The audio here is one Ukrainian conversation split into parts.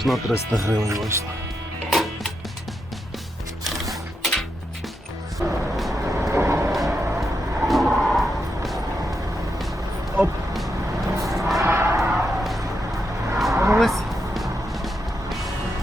Аж на 300 гривень вийшло. Оп.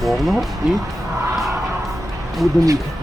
Повного і будемо їхати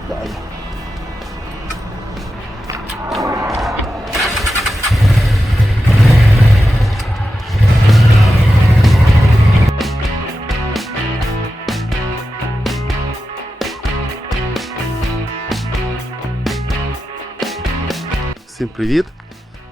привіт!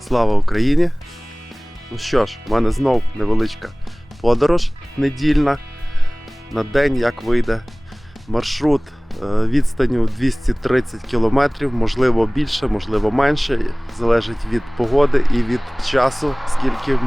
Слава Україні! Ну що ж, у мене знов невеличка подорож недільна. На день як вийде маршрут е, відстанню 230 км, можливо більше, можливо менше. Залежить від погоди і від часу, скільки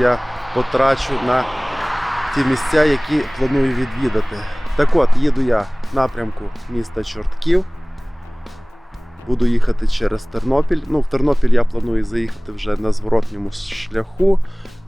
я потрачу на ті місця, які планую відвідати. Так от, їду я в напрямку міста Чортків. Буду їхати через Тернопіль. Ну, в Тернопіль я планую заїхати вже на зворотньому шляху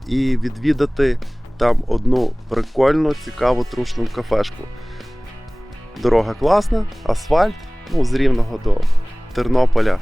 і відвідати там одну прикольну, цікаву трушну кафешку. Дорога класна, асфальт, ну, з Рівного до Тернополя.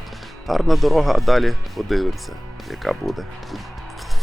Гарна дорога, а далі подивимося, яка буде.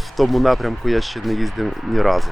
В тому напрямку я ще не їздив ні разу.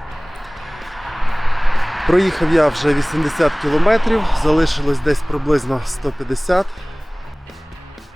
Проїхав я вже 80 кілометрів, залишилось десь приблизно 150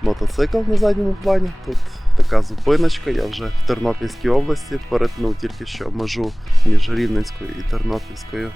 мотоцикл на задньому плані. Тут така зупиночка. Я вже в Тернопільській області перетнув тільки що межу між Рівненською і Тернопільською.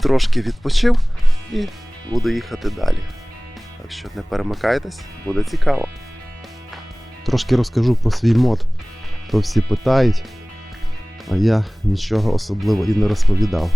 Трошки відпочив і буду їхати далі. Так що не перемикайтесь, буде цікаво. Трошки розкажу про свій мод. То всі питають, а я нічого особливо і не розповідав.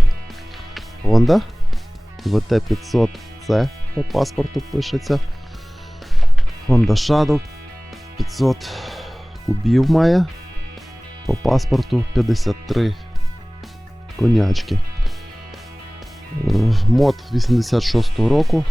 Honda VT500C по паспорту пишеться. Honda Shadow 500 кубів має. По паспорту 53 конячки. Е, Мод 86-го року.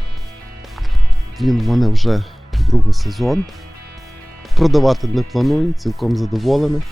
Він в мене вже другий сезон. Продавати не планую, цілком задоволений.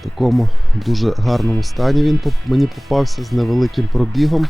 В такому дуже гарному стані він мені попався з невеликим пробігом.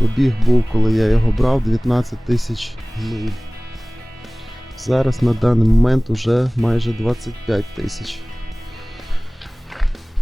Пробіг був, коли я його брав, 19 тисяч миль. Зараз на даний момент уже майже 25 тисяч.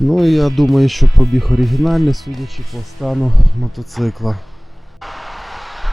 Ну і я думаю, що пробіг оригінальний, судячи по стану мотоцикла.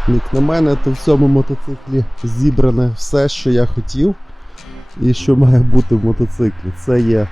Як на мене, то в цьому мотоциклі зібране все, що я хотів і що має бути в мотоциклі. Це є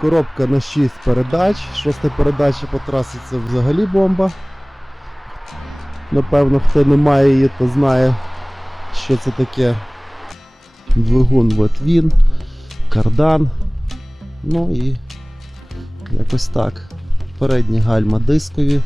коробка на 6 передач. Шоста передача по трасі це взагалі бомба. Напевно, хто не має її, то знає, що це таке. Двигун Ветвін, кардан. Ну і якось так. Передні гальма дискові,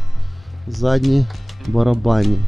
задні барабанні.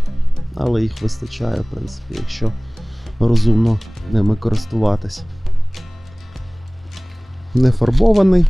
Але їх вистачає, в принципі, якщо розумно ними користуватись. Не фарбований.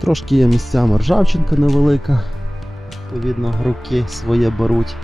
Трошки є місцями ржавчинка невелика. Відповідно, руки своє беруть.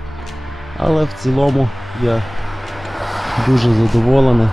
Але в цілому я дуже задоволений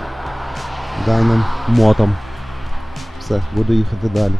даним мотом. Все, буду їхати далі.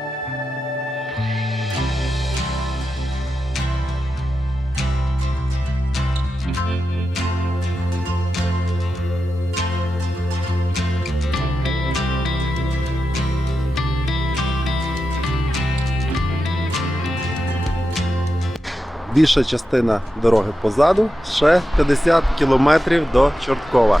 Більша частина дороги позаду, ще 50 кілометрів до Чорткова.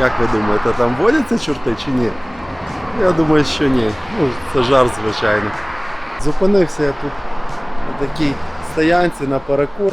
Як ви думаєте, там водяться чорти чи ні? Я думаю, що ні. Ну, це жарт, звичайно. Зупинився я тут на такій стоянці на перекур.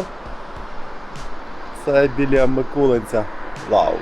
Це біля Микулинця. Вау,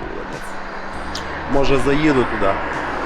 Микулинець. Може заїду туди.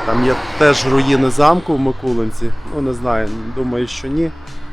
Там є теж руїни замку в Микулинці. Ну не знаю, думаю, що ні.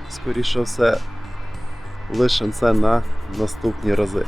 Скоріше все, лише це на наступні рази.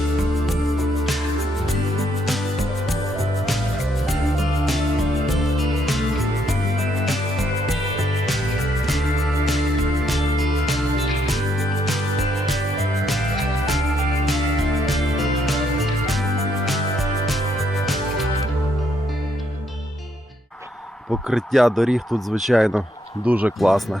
Покриття доріг тут, звичайно, дуже класне.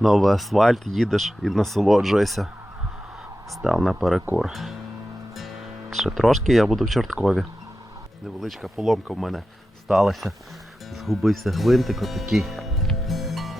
Новий асфальт, їдеш і насолоджуєшся. Став на перекур. Ще трошки я буду в Чорткові. Невеличка поломка в мене сталася. Згубився гвинтик отакий.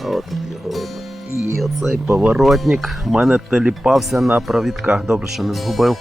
От його видно. І оцей поворотник в мене теліпався на провідках. Добре, що не згубив.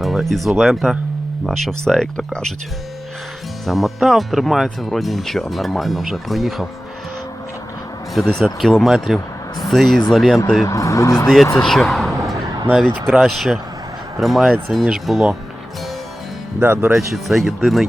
Але ізолента, наше все, як то кажуть. Замотав, тримається, вроді нічого, нормально вже проїхав. 50 кілометрів з цією ізолентою. Мені здається, що навіть краще тримається, ніж було. Да, до речі, це єдиний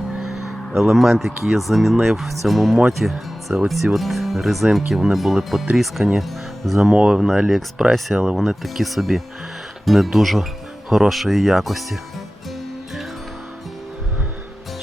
елемент, який я замінив в цьому моті. Це оці от резинки, вони були потріскані. Замовив на Аліекспресі, але вони такі собі не дуже хорошої якості.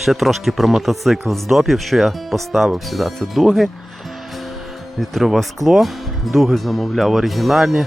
Ще трошки про мотоцикл з допів, що я поставив сюди. Це дуги, вітрове скло. Дуги замовляв оригінальні.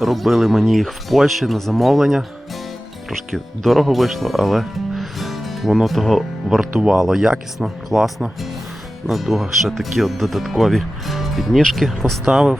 Робили мені їх в Польщі на замовлення. Трошки дорого вийшло, але воно того вартувало якісно, класно. На дугах ще такі от додаткові підніжки поставив.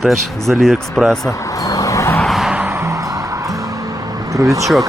Теж з Аліекспреса. Тровічок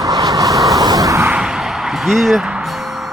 діє,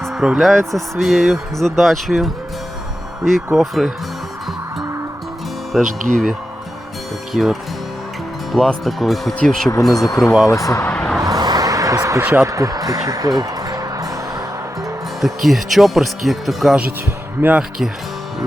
справляється зі своєю задачею. І кофри теж гіві. Такі от пластикові, хотів, щоб вони закривалися. Спочатку почепив такі чоперські, як то кажуть, м'які,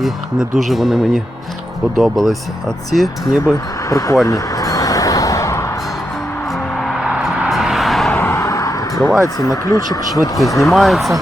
і не дуже вони мені подобалися. А ці ніби прикольні. Відкривається на ключик, швидко знімається.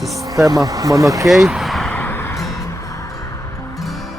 Система монокей.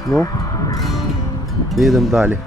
Ну, їдемо далі.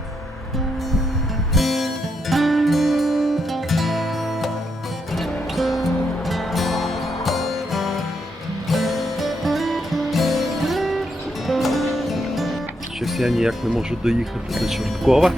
Щось я ніяк не можу доїхати до Чорткова.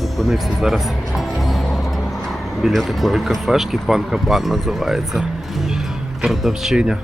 Зупинився зараз біля такої кафешки, пан Кабан називається. Продавчиня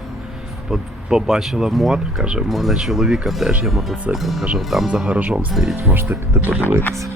побачила мод, каже, у мене чоловіка теж є мотоцикл. Каже, там за гаражом стоїть, можете піти подивитися.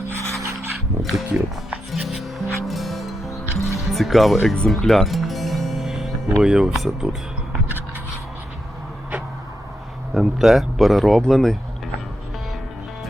Ось такий от цікавий екземпляр виявився тут. МТ перероблений.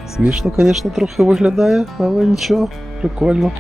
Смішно, звісно, трохи виглядає, але нічого, прикольно.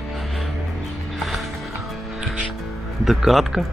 Докатка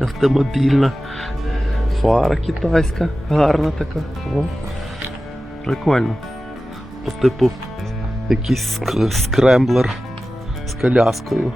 автомобільна. Фара китайська, гарна така. О, прикольно. По типу якийсь ск- скремблер з коляскою.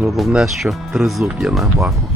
Головне, що тризуб є на баку.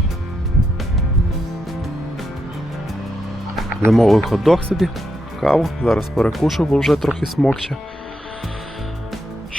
Замовив хот-дог собі, каву, зараз перекушу, бо вже трохи смокче.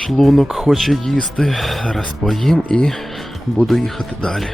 Шлунок хоче їсти. Зараз поїм і буду їхати далі.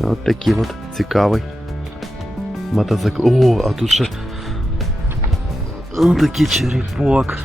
От такий от цікавий мотоцикл. О, а тут ще такий черепок.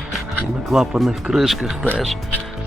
На клапаних кришках теж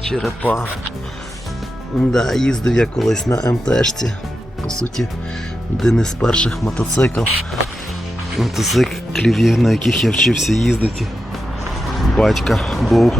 черепа. Да, їздив я колись на МТшці. По суті, один із перших мотоциклів. Мотоциклів, на яких я вчився їздити. Батька був.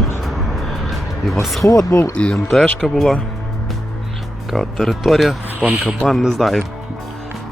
І восход був, і МТшка була. Така от територія, пан Кабан, не знаю,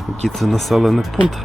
який це населений пункт.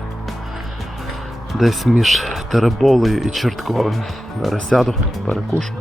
Десь між Теребовлею і Чортковим. Зараз сяду, перекушу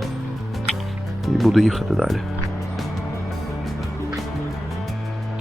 і буду їхати далі.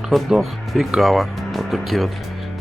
Хот-дог і кава. От такі от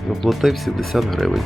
Заплатив 70 гривень.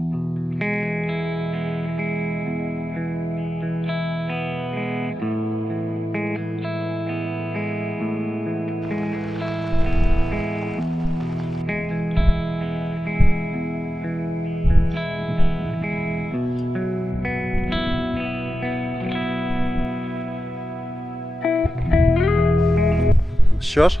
Що ж,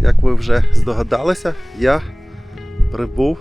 як ви вже здогадалися, я прибув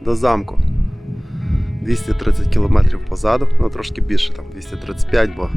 до замку. 230 кілометрів позаду, ну трошки більше, там 235, бо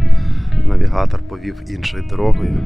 навігатор повів іншою дорогою.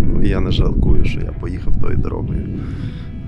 Ну, і я не жалкую, що я поїхав тою дорогою.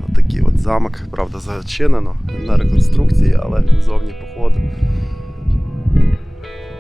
Отакий от замок, правда, зачинено на реконструкції, але зовні походу.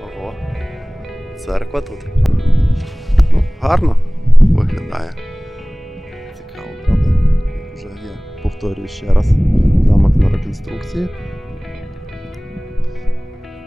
Ого, церква тут. Ну, гарно виглядає. Цікаво, правда? Вже я повторюю ще раз. Замок на реконструкції.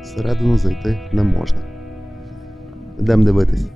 Всередину зайти не можна. Йдемо дивитись.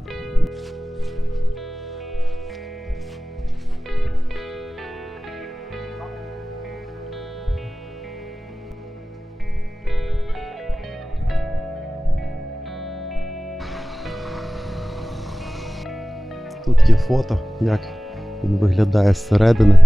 Фото, як він виглядає зсередини,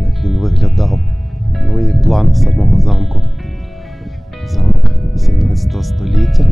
як він виглядав. Ну і план самого замку. Замок 17 століття.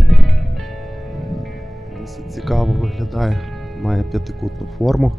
Досить цікаво виглядає, має п'ятикутну форму.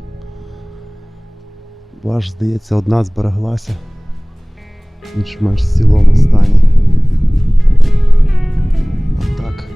Баш, здається, одна збереглася більш-менш в цілому стані. А так,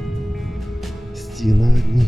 стіни одні.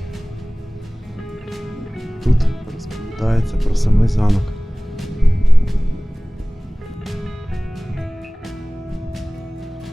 Тут розповідається про самий замок.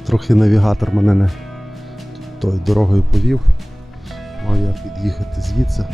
Трохи навігатор мене не тою дорогою повів. Мав я під'їхати звідси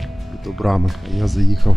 до брами, а я заїхав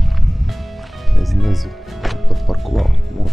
знизу, підпаркував. От.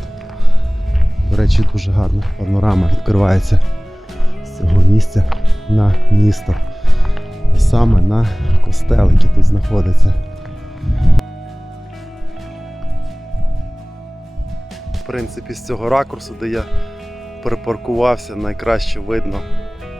До речі, дуже гарна панорама відкривається з цього місця на місто. Саме на костел, який тут знаходиться. Принципі, з цього ракурсу, де я припаркувався, найкраще видно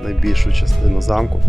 найбільшу частину замку.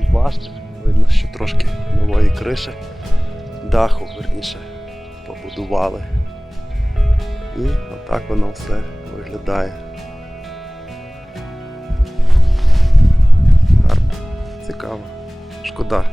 І башти, видно, що трошки нової криші, даху, верніше, побудували. І отак воно все виглядає. Гарно, цікаво. Шкода,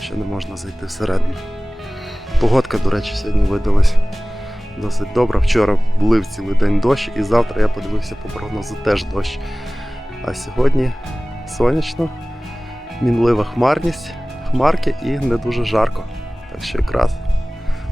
що не можна зайти всередину. Погодка, до речі, сьогодні видалась досить добра. Вчора лив цілий день дощ, і завтра я подивився по прогнозу теж дощ. А сьогодні сонячно, мінлива хмарність, хмарки і не дуже жарко. Так що якраз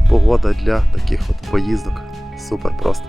погода для таких от поїздок супер просто.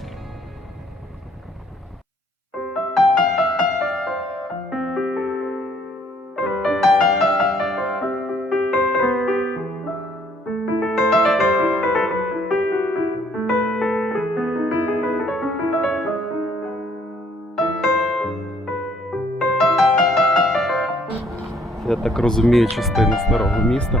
Так розумію, частина старого міста.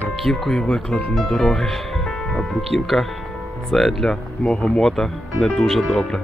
Бруківкою викладені дороги. А бруківка це для мого мота не дуже добре.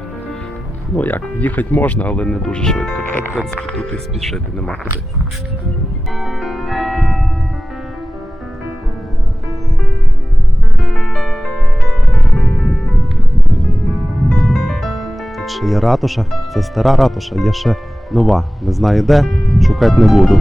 Ну як, їхати можна, але не дуже швидко. Так, в принципі, тут і спішити нема куди. Ще є ратуша, це стара ратуша, є ще нова. Не знаю де, шукати не буду.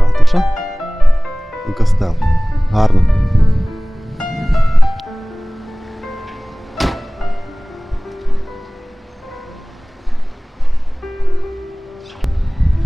Ратуша і костел. Гарно.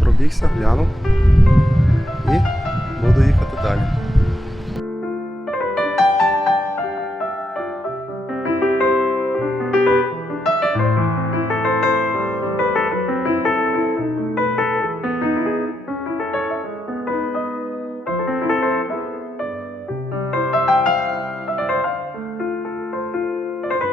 Пробігся, глянув і буду їхати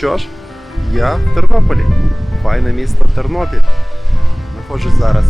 що ж, я в Тернополі. Файне місто Тернопіль. Знаходжусь зараз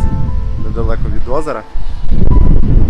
недалеко від озера.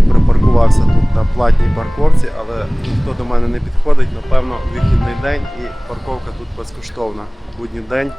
Припаркувався тут на платній парковці, але ніхто до мене не підходить. Напевно, вихідний день і парковка тут безкоштовна. Будній день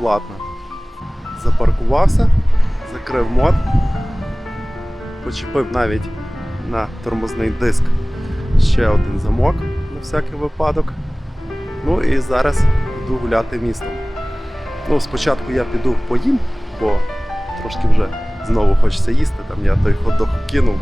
платна. Запаркувався, закрив мод, почепив навіть на тормозний диск ще один замок на всякий випадок. Ну і зараз йду гуляти містом. Ну, спочатку я піду поїм, бо трошки вже знову хочеться їсти. Там я той ходок кинув,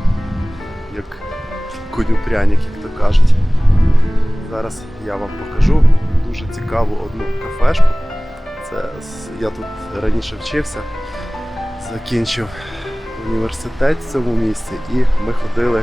як коню пряник, як то кажуть. Зараз я вам покажу дуже цікаву одну кафешку. Це я тут раніше вчився, закінчив університет в цьому місці, і ми ходили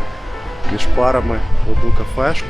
між парами в одну кафешку.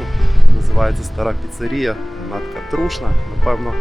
Називається Стара піцерія. Вона така трушна, напевно,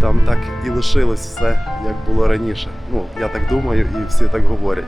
там так і лишилось все, як було раніше. Ну, я так думаю, і всі так говорять.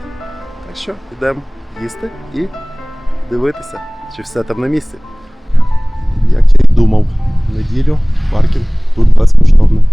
Так що йдемо їсти і дивитися, чи все там на місці. Як я й думав, в неділю паркінг тут безкоштовний.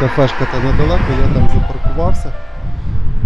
Кафешка та недалеко, я там запаркувався.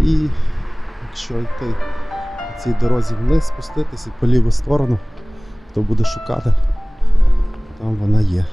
І якщо йти по цій дорозі вниз, спуститися по ліву сторону, хто буде шукати, там вона є.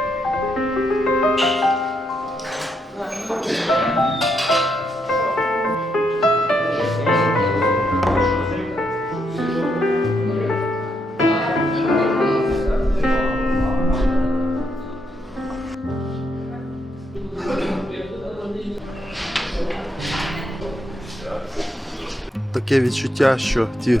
Таке відчуття, що ті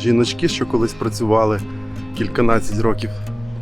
жіночки, що колись працювали кільканадцять років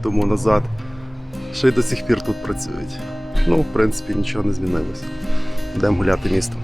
тому назад, ще й до сих пір тут працюють. Ну, в принципі, нічого не змінилось. Йдемо гуляти містом.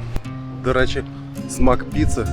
До речі, смак піци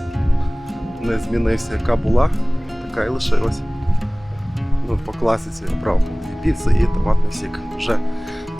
не змінився, яка була, така і лишилась. Ну, по класиці я брав і піци, і томатний сік. Вже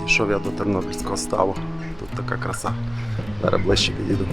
дійшов я до Тернопільського ставу. Тут така краса. Зараз ближче підійду.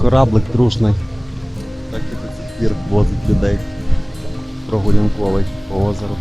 Кораблик трушний. Так і до цих возить людей. Прогулянковий по озеру.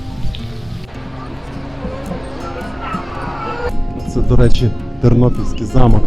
Це, до речі, Тернопільський замок.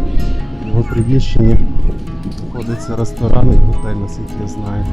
В його приміщенні знаходиться ресторан і готель, наскільки я знаю.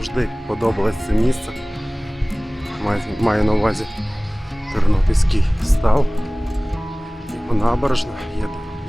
Завжди подобалось це місце. Маю, маю на увазі Тернопільський став. Його набережна, є,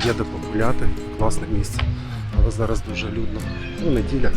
є де погуляти, класне місце. Але зараз дуже людно. Ну, неділя.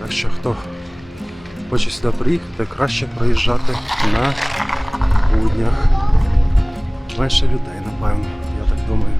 Так що хто хоче сюди приїхати, краще приїжджати на буднях. Менше людей, напевно, я так думаю.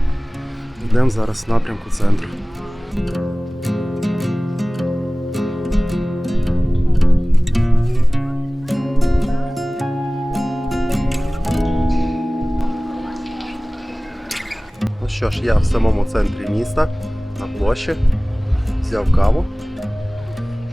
Йдемо зараз в напрямку центру. Що ж, я в самому центрі міста, на площі, взяв каву.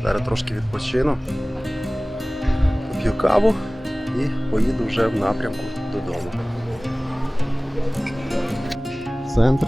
Зараз трошки відпочину. Поп'ю каву і поїду вже в напрямку додому. Центр,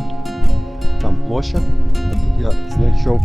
там площа. Тут я знайшов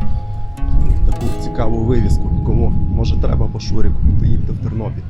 таку цікаву вивіску, кому може треба по Шуріку, то їдьте в Тернопіль.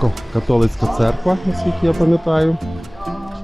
Греко-католицька церква, наскільки я пам'ятаю,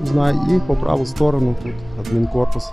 знаю, і по праву сторону тут адмінкорпус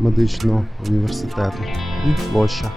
медичного університету і площа.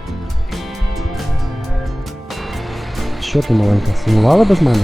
Що ти маленька, сумувала без мене?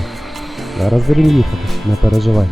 Зараз будемо їхати, не переживай.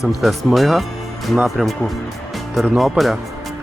СМТ Смига в напрямку Тернополя.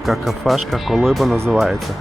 Така кафешка Колиба називається.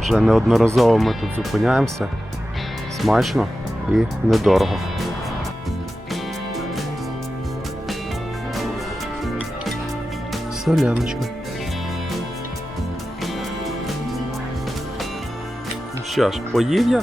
Вже неодноразово ми тут зупиняємося. Смачно і недорого. Соляночка. Ну що ж, поїв я,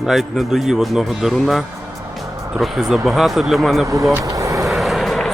навіть не доїв одного даруна. Трохи забагато для мене було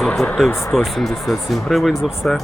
Заплатив 177 гривень за все.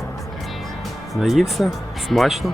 Наївся, смачно,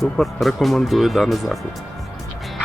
супер, рекомендую даний заклад.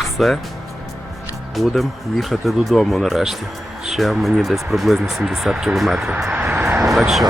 Все, будемо їхати додому нарешті. Ще мені десь приблизно 70 кілометрів. Так що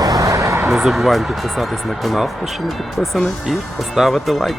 не забуваємо підписатись на канал, хто ще не підписаний, і поставити лайк.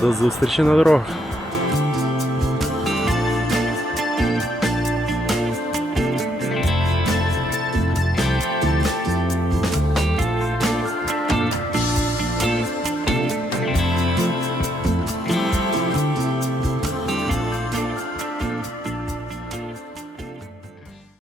До зустрічі на дорогах.